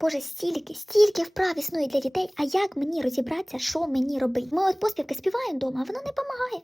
Боже, стільки, стільки вправ існує для дітей. А як мені розібратися, що мені робити? Ми от поспівки співаємо вдома, а воно не допомагає.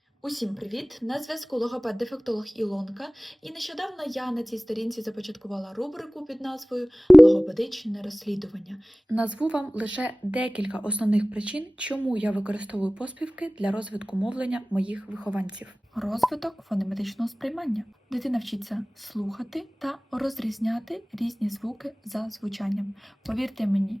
Усім привіт! На зв'язку логопед-дефектолог Ілонка. І нещодавно я на цій сторінці започаткувала рубрику під назвою Логопедичне розслідування. Назву вам лише декілька основних причин, чому я використовую поспівки для розвитку мовлення моїх вихованців. Розвиток фонематичного сприймання. Дитина вчиться слухати та розрізняти різні звуки за звучанням. Повірте мені,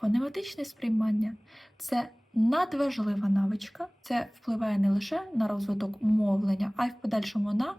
фонематичне сприймання це надважлива навичка. Це впливає не лише на розвиток мовлення, а й в подальшому на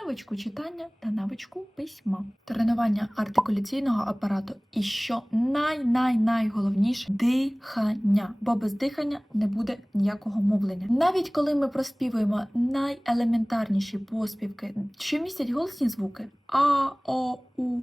навичку читання та навичку письма. Тренування артикуляційного апарату і що най-най-найголовніше дихання, бо без дихання не буде ніякого мовлення. Навіть коли ми проспівуємо найелементарніші поспівки, що містять голосні звуки А, О, У.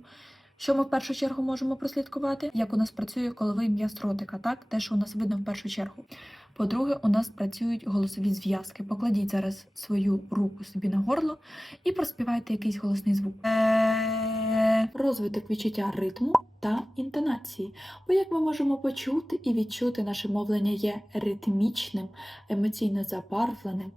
Що ми в першу чергу можемо прослідкувати, як у нас працює коловий м'яз ротика, так те, що у нас видно в першу чергу. По-друге, у нас працюють голосові зв'язки. Покладіть зараз свою руку собі на горло і проспівайте якийсь голосний звук. Е. Розвиток відчуття ритму та інтонації. Бо як ми можемо почути і відчути, наше мовлення є ритмічним, емоційно забарвленим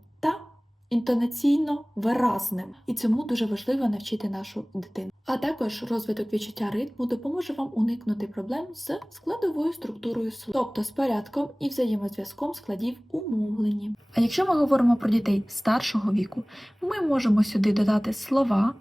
інтонаційно виразним. І цьому дуже важливо навчити нашу дитину. А також розвиток відчуття ритму допоможе вам уникнути проблем з складовою структурою слова, тобто з порядком і взаємозв'язком складів у мовленні. А якщо ми говоримо про дітей старшого віку, ми можемо сюди додати слова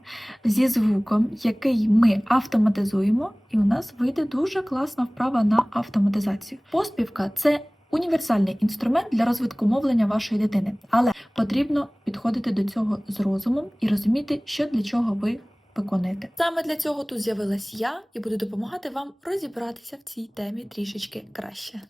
зі звуком, який ми автоматизуємо, і у нас вийде дуже класна вправа на автоматизацію. Поспівка це універсальний інструмент для розвитку мовлення вашої дитини, але потрібно підходити до цього з розумом і розуміти, що для чого ви виконуєте. Саме для цього тут з'явилась я і буду допомагати вам розібратися в цій темі трішечки краще.